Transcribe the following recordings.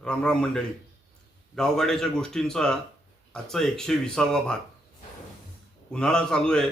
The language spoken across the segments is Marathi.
रामराम मंडळी गावगाड्याच्या गोष्टींचा आजचा एकशे विसावा भाग. उन्हाळा चालू आहे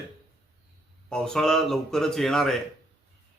पावसाळा लवकरच येणार आहे.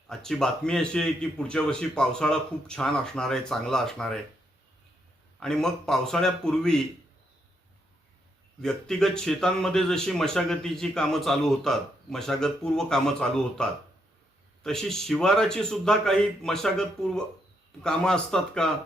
आजची बातमी अशी आहे की पुढच्या वर्षी पावसाळा खूप छान असणार आहे चांगला असणार आहे. आणि मग पावसाळ्यापूर्वी व्यक्तिगत शेतांमध्ये जशी मशागतीची कामं चालू होतात मशागतपूर्व कामं चालू होतात तशी शिवाराची सुद्धा काही मशागतपूर्व कामं असतात का?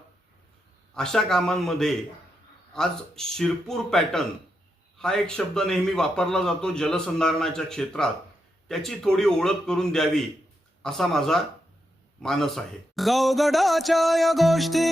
अशा कामांमध्ये आज शिरपूर पॅटर्न हा एक शब्द नेहमी वापरला जातो जलसंधारणाच्या क्षेत्रात. त्याची थोडी ओळख करून द्यावी असा माझा मानस आहे. गावगडाच्या या गोष्टी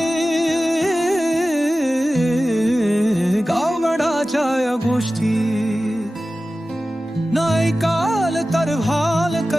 गावगडाच्या या गोष्टी.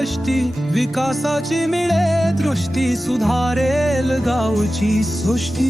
भाल कष्टी विकासाची मिळे दृष्टी सुधारेल गावची सृष्टी.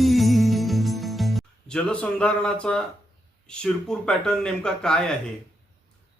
जलसंधारणाचा शिरपूर पॅटर्न नेमका काय आहे?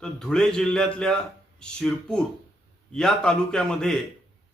तर धुळे जिल्ह्यातल्या शिरपूर या तालुक्यामध्ये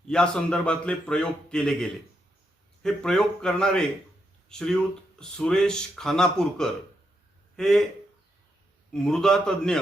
या संदर्भातले प्रयोग केले गेले. हे प्रयोग करणारे श्रीयुत सुरेश खानापूरकर हे मृदातज्ज्ञ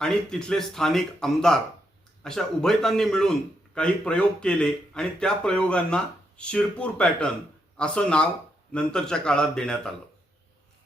आणि तिथले स्थानिक आमदार अशा उभयतांनी मिळून काही प्रयोग केले आणि त्या प्रयोगांना शिरपूर पॅटर्न असं नाव नंतरच्या काळात देण्यात आलं.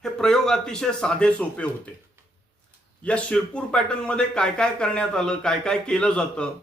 हे प्रयोग अतिशय साधे सोपे होते. या शिरपूर पॅटर्नमध्ये काय काय करण्यात आलं काय काय केलं जातं?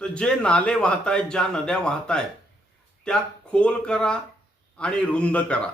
तर जे नाले वाहत आहेत ज्या नद्या वाहत आहेत त्या खोल करा आणि रुंद करा.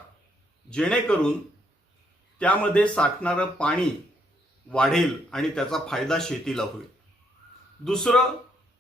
जेणेकरून त्यामध्ये साठणारं पाणी वाढेल आणि त्याचा फायदा शेतीला होईल. दुसरं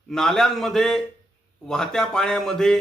नाल्यांमध्ये वाहत्या पाण्यामध्ये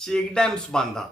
चेकडॅम्स बांधा.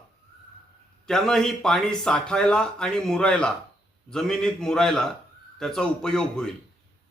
त्यानंही पाणी साठायला आणि मुरायला जमिनीत मुरायला त्याचा उपयोग होईल.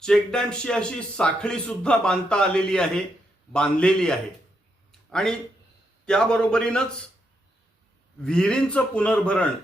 चेकडॅम्सची अशी साखळीसुद्धा बांधता आलेली आहे बांधलेली आहे. आणि त्याबरोबरीनच विहिरींचं पुनर्भरण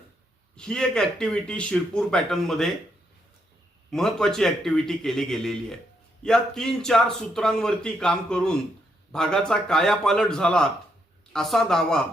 ही एक ॲक्टिव्हिटी शिरपूर पॅटर्नमध्ये महत्त्वाची ॲक्टिव्हिटी केली गेलेली आहे. या तीन चार सूत्रांवरती काम करून भागाचा कायापालट झाला असा दावा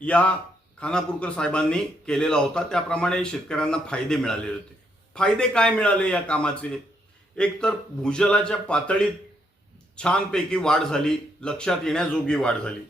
या खानापूरकर साहेबांनी केलेला होता. त्याप्रमाणे शेतकऱ्यांना फायदे मिळाले होते. फायदे काय मिळाले या कामाचे? एकतर भूजलाच्या पातळीत छानपैकी वाढ झाली लक्षात येण्याजोगी वाढ झाली.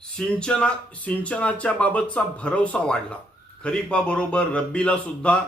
सिंचना सिंचनाच्या बाबतचा भरवसा वाढला. खरीपाबरोबर रब्बीला सुद्धा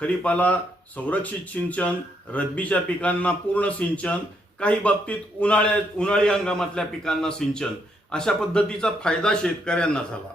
खरीपाला संरक्षित सिंचन रब्बीच्या पिकांना पूर्ण सिंचन काही बाबतीत उन्हाळ्या उन्हाळी हंगामातल्या पिकांना सिंचन. अशा पद्धतीचा फायदा शेतकऱ्यांना झाला.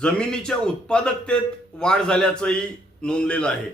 जमिनीच्या उत्पादकतेत वाढ झाल्याचंही नोंदलेलं आहे.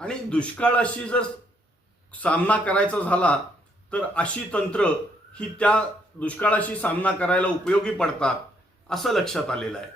आणि दुष्काळाशी जर सामना करायचा झाला तर अशी तंत्र ही त्या दुष्काळाशी सामना करायला उपयोगी पडतात असं लक्षात आलेलं आहे.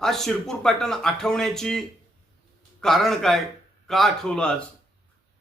आज शिरपूर पॅटर्न आठवण्याची कारण काय? का आठवलं आज?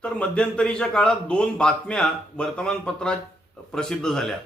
तर मध्यंतरीच्या काळात दोन बातम्या वर्तमानपत्रात प्रसिद्ध झाल्या.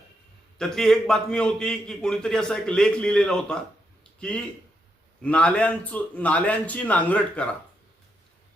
त्यातली एक बातमी होती की कोणीतरी असा एक लेख लिहिलेला होता की नाल्यांचं नाल्यांची नांगरट करा.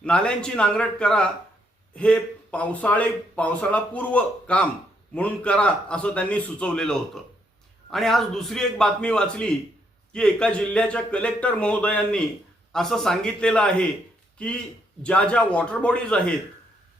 नाल्यांची नांगरट करा हे पावसाळे पावसाळापूर्व काम म्हणून करा असं त्यांनी सुचवलेलं होतं. आणि आज दुसरी एक बातमी वाचली की एका जिल्ह्याच्या कलेक्टर महोदयांनी असं सांगितलेलं आहे की ज्या ज्या वॉटर बॉडीज आहेत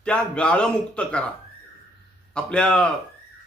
त्या गाळमुक्त करा. आपल्या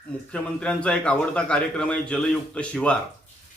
मुख्यमंत्र्यांचा एक आवडता कार्यक्रम आहे जलयुक्त शिवार.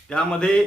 त्यामध्ये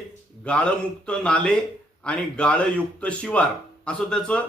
गाळमुक्त नाले आणि गाळयुक्त शिवार असं त्याचं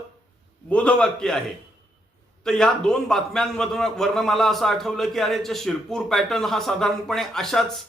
बोधवाक्य आहे. तर ह्या दोन बातम्यांवरनं वरनं मला असं आठवलं की अरे ते शिरपूर पॅटर्न हा साधारणपणे अशाच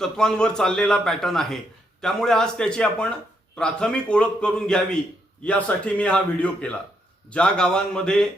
तत्वांवर चाललेला पॅटर्न आहे. त्यामुळे आज त्याची आपण प्राथमिक ओळख करून घ्यावी. यासाठी मी हा व्हिडिओ केला. ज्या गावांमध्ये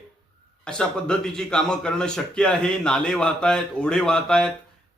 अशा पद्धतीची कामं करणं शक्य आहे नाले वाहत आहेत ओढे वाहत आहेत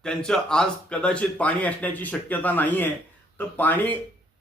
त्यांचं आज कदाचित पाणी असण्याची शक्यता नाही आहे तर पाणी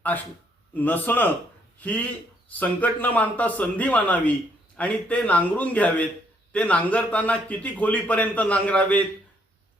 अस नसणं ही संकट न मानता संधी मानावी आणि ते नांगरून घ्यावेत. ते नांगरताना किती खोलीपर्यंत नांगरावेत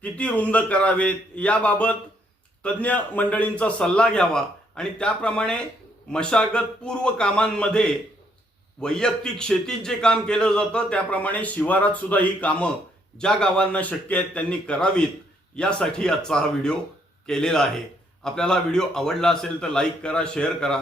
किती रुंद करावेत याबाबत तज्ज्ञ मंडळींचा सल्ला घ्यावा आणि त्याप्रमाणे मशागत पूर्व कामांमध्ये वैयक्तिक शेतीत जे काम केलं जातं त्याप्रमाणे शिवारात सुद्धा ही कामं ज्या गावांना शक्य आहेत त्यांनी करावीत यासाठी आजचा हा व्हिडिओ केलेला आहे. आपल्याला व्हिडिओ आवडला असेल तर लाईक करा शेअर करा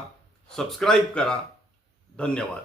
सबस्क्राईब करा. धन्यवाद.